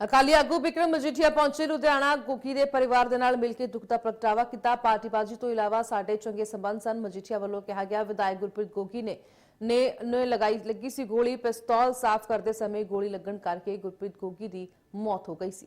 ਅਕਾਲੀ ਆਗੂ ਵਿਕਰਮ ਮਜੀਠੀਆ ਪਹੁੰਚੇ ਲੁਧਿਆਣਾ। ਗੁੱਗੀ ਦੇ ਪਰਿਵਾਰ ਦੇ ਨਾਲ ਮਿਲ ਕੇ ਦੁੱਖ ਦਾ ਪ੍ਰਗਟਾਵਾ ਕੀਤਾ। ਪਾਰਟੀਬਾਜ਼ੀ ਤੋਂ ਇਲਾਵਾ ਸਾਡੇ ਚੰਗੇ ਸੰਬੰਧ ਸਨ, ਮਜੀਠੀਆ ਵੱਲੋਂ ਕਿਹਾ ਗਿਆ, ਵਿਧਾਇਕ ਗੁਰਪ੍ਰੀਤ ਗੋਗੀ ਨੇ ਨੇ ਨੇ ਲਗਾਈ, ਲੱਗੀ ਸੀ ਗੋਲੀ, ਪਿਸਤੌਲ ਸਾਫ਼ ਕਰਦੇ ਸਮੇਂ ਗੋਲੀ ਲੱਗਣ ਕਰਕੇ ਗੁਰਪ੍ਰੀਤ ਗੋਗੀ ਦੀ ਮੌਤ ਹੋ ਗਈ ਸੀ।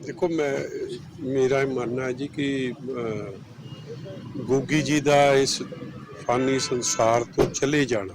ਦੇਖੋ, ਮੈਂ, ਮੇਰਾ ਮੰਨਣਾ ਹੈ ਜੀ ਕਿ ਗੋਗੀ ਜੀ ਦਾ ਇਸ ਫਾਨੀ ਸੰਸਾਰ ਤੋਂ ਚਲੇ ਜਾਣਾ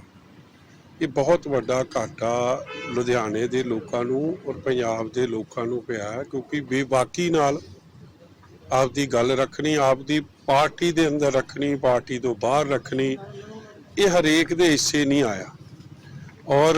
ਇਹ ਬਹੁਤ ਵੱਡਾ ਘਾਟਾ ਲੁਧਿਆਣੇ ਦੇ ਲੋਕਾਂ ਨੂੰ ਔਰ ਪੰਜਾਬ ਦੇ ਲੋਕਾਂ ਨੂੰ ਪਿਆ ਕਿਉਂਕਿ ਬੇਬਾਕੀ ਨਾਲ ਆਪਦੀ ਗੱਲ ਰੱਖਣੀ, ਆਪਦੀ ਪਾਰਟੀ ਦੇ ਅੰਦਰ ਰੱਖਣੀ, ਪਾਰਟੀ ਤੋਂ ਬਾਹਰ ਰੱਖਣੀ, ਇਹ ਹਰੇਕ ਦੇ ਹਿੱਸੇ ਨਹੀਂ ਆਇਆ। ਔਰ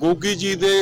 ਗੋਗੀ ਜੀ ਦੇ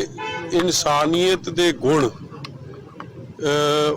ਇਨਸਾਨੀਅਤ ਦੇ ਗੁਣ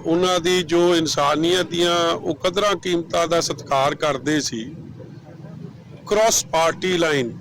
ਉਹਨਾਂ ਦੀ ਜੋ ਇਨਸਾਨੀਅਤ ਦੀਆਂ ਉਹ ਕਦਰਾਂ ਕੀਮਤਾਂ ਦਾ ਸਤਿਕਾਰ ਕਰਦੇ ਸੀ ਕ੍ਰਾਸ ਪਾਰਟੀ ਲਾਈਨ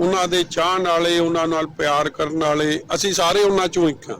ਉਹਨਾਂ ਦੇ ਚਾਹਣ ਵਾਲੇ ਉਹਨਾਂ ਨਾਲ ਪਿਆਰ ਕਰਨ ਵਾਲੇ, ਅਸੀਂ ਸਾਰੇ ਉਹਨਾਂ ਚੋਂ ਇੱਕ ਹਾਂ।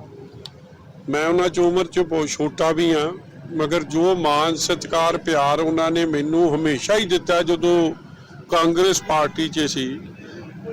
ਮੈਂ ਉਹਨਾਂ ਚ ਉਮਰ ਚ ਬਹੁਤ ਛੋਟਾ ਵੀ ਹਾਂ, ਮਗਰ ਜੋ ਮਾਨ, ਸਤਿਕਾਰ, ਪਿਆਰ ਉਹਨਾਂ ਨੇ ਮੈਨੂੰ ਹਮੇਸ਼ਾ ਹੀ ਦਿੱਤਾ ਜਦੋਂ ਕਾਂਗਰਸ ਪਾਰਟੀ 'ਚ ਸੀ।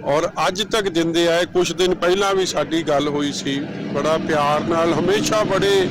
ਔਰ ਅੱਜ ਤੱਕ ਦਿੰਦੇ ਆਏ ਕੁਝ ਦਿਨ ਪਹਿਲਾਂ ਵੀ ਸਾਡੀ ਗੱਲ ਹੋਈ ਸੀ, ਬੜਾ ਪਿਆਰ ਨਾਲ, ਹਮੇਸ਼ਾ ਬੜੇ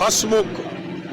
ਹਸਮੁਖ,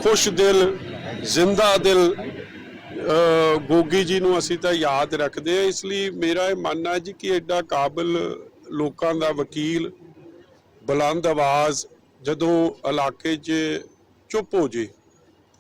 ਖੁਸ਼ ਦਿਲ, ਜ਼ਿੰਦਾ ਦਿਲ ਗੋਗੀ ਜੀ ਨੂੰ ਅਸੀਂ ਤਾਂ ਯਾਦ ਰੱਖਦੇ ਆ ਇਸ ਲਈ ਮੇਰਾ ਇਹ ਮੰਨਣਾ ਹੈ ਜੀ ਕਿ ਐਡਾ ਕਾਬਲ ਲੋਕਾਂ ਦਾ ਵਕੀਲ, ਬੁਲੰਦ ਆਵਾਜ਼, ਜਦੋਂ ਇਲਾਕੇ 'ਚ ਚੁੱਪ ਹੋ ਜੇ,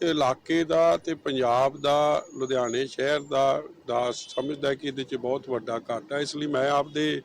ਤੇ ਇਲਾਕੇ ਦਾ ਤੇ ਪੰਜਾਬ ਦਾ, ਲੁਧਿਆਣੇ ਸ਼ਹਿਰ ਦਾ ਦਾ ਸਮਝਦਾ ਕਿ ਇਹਦੇ 'ਚ ਬਹੁਤ ਵੱਡਾ ਘਾਟਾ ਹੈ। ਇਸ ਲਈ ਮੈਂ ਆਪਦੇ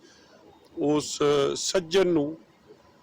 ਉਸ ਸੱਜਣ ਨੂੰ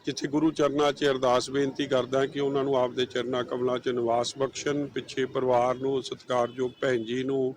ਜਿੱਥੇ ਗੁਰੂ ਚਰਨਾਂ 'ਚ ਅਰਦਾਸ ਬੇਨਤੀ ਕਰਦਾ ਕਿ ਉਹਨਾਂ ਨੂੰ ਆਪਦੇ ਚਰਨਾਂ ਕਮਲਾਂ 'ਚ ਨਿਵਾਸ ਬਖਸ਼ਣ, ਪਿੱਛੇ ਪਰਿਵਾਰ ਨੂੰ, ਸਤਿਕਾਰਯੋਗ ਭੈਣ ਜੀ ਨੂੰ,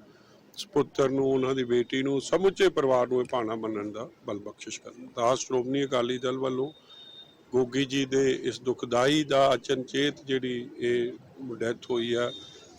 ਸੁਪੁੱਤਰ ਨੂੰ, ਉਹਨਾਂ ਦੀ ਬੇਟੀ ਨੂੰ, ਸਮੁੱਚੇ ਪਰਿਵਾਰ ਨੂੰ ਇਹ ਭਾਣਾ ਮੰਨਣ ਦਾ ਬਲ ਬਖਸ਼ਿਸ਼ ਕਰਨ। ਦਾਸ ਸ਼੍ਰੋਮਣੀ ਅਕਾਲੀ ਦਲ ਵੱਲੋਂ ਗੋਗੀ ਜੀ ਦੇ ਇਸ ਦੁਖਦਾਈ ਦਾ ਅਚਨਚੇਤ ਜਿਹੜੀ ਇਹ ਡੈਥ ਹੋਈ ਆ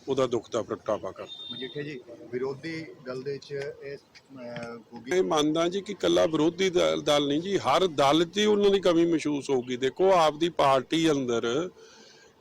ਉਹਦਾ ਦੁੱਖ ਦਾ ਪ੍ਰਗਟਾਵਾ ਕਰ ਮਜੀਠੇ ਜੀ ਵਿਰੋਧੀ ਦਲ ਦੇ ਵਿੱਚ ਇਹ ਅਹ, ਗੋਗੀ ਮੈਂ ਮੰਨਦਾ ਜੀ ਕਿ ਕੱਲਾ ਵਿਰੋਧੀ ਦਲ ਦਲ ਨਹੀਂ ਜੀ ਹਰ ਦਲ 'ਚ ਹੀ ਉਹਨਾਂ ਦੀ ਕਮੀ ਮਹਿਸੂਸ ਹੋਊਗੀ। ਦੇਖੋ ਆਪਦੀ ਪਾਰਟੀ ਅੰਦਰ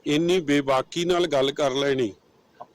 ਇੰਨੀ ਬੇਬਾਕੀ ਨਾਲ ਗੱਲ ਕਰ ਲੈਣੀ।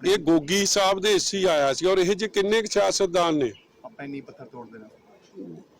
ਇਹ ਗੋਗੀ ਸਾਹਿਬ ਦੇ ਹਿੱਸੇ ਆਇਆ ਸੀ ਔਰ ਇਹ ਜੇ ਕਿੰਨੇ ਕੁ ਸਿਆਸਤਦਾਨ ਨੇ? ਆਪਣੇ ਨੀ ਪੱਥਰ ਤੋੜ ਦੇਣਾ।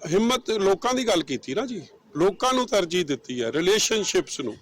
ਹਿੰਮਤ ਲੋਕਾਂ ਦੀ ਗੱਲ ਕੀਤੀ ਨਾ ਜੀ। ਲੋਕਾਂ ਨੂੰ ਤਰਜੀਹ ਦਿੱਤੀ ਹੈ ਰਿਲੇਸ਼ਨਸ਼ਿਪਸ ਨੂੰ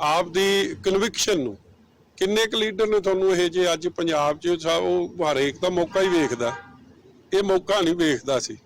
ਆਪਦੀ ਕਨਵਿਕਸ਼ਨ ਨੂੰ। ਕਿੰਨੇ ਕੁ ਲੀਡਰ ਨੇ ਤੁਹਾਨੂੰ ਇਹ ਜੇ ਅੱਜ ਪੰਜਾਬ 'ਚ ਸਾ- ਉਹ ਹਰੇਕ ਦਾ ਮੌਕਾ ਹੀ ਵੇਖਦਾ। ਇਹ ਮੌਕਾ ਨਹੀਂ ਵੇਖਦਾ ਸੀ।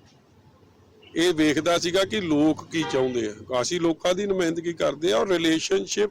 ਇਹ ਵੇਖਦਾ ਸੀਗਾ ਕਿ ਲੋਕ ਕੀ ਚਾਹੁੰਦੇ ਆ। ਅਸੀਂ ਲੋਕਾਂ ਦੀ ਨੁਮਾਇੰਦਗੀ ਕਰਦੇ ਆ ਔਰ ਰਿਲੇਸ਼ਨਸ਼ਿਪ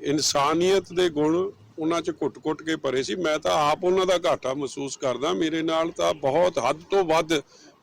ਇਨਸਾਨੀਅਤ ਦੇ ਗੁਣ ਉਹਨਾਂ 'ਚ ਘੁੱਟ-ਘੁੱਟ ਕੇ ਭਰੇ ਸੀ। ਮੈਂ ਤਾਂ ਆਪ ਉਹਨਾਂ ਦਾ ਘਾਟਾ ਮਹਿਸੂਸ ਕਰਦਾ। ਮੇਰੇ ਨਾਲ ਤਾਂ ਬਹੁਤ ਹੱਦ ਤੋਂ ਵੱਧ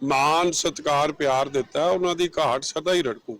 ਮਾਨ ਸਤਿਕਾਰ, ਪਿਆਰ ਦਿੱਤਾ। ਉਹਨਾਂ ਦੀ ਘਾਟ ਸਦਾ ਹੀ ਰੜਕੂ।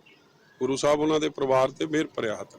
ਗੁਰੂ ਸਾਹਿਬ ਉਹਨਾਂ ਦੇ ਪਰਿਵਾਰ ਤੇ ਮਿਹਰ ਭਰਿਆ ਹੱਥ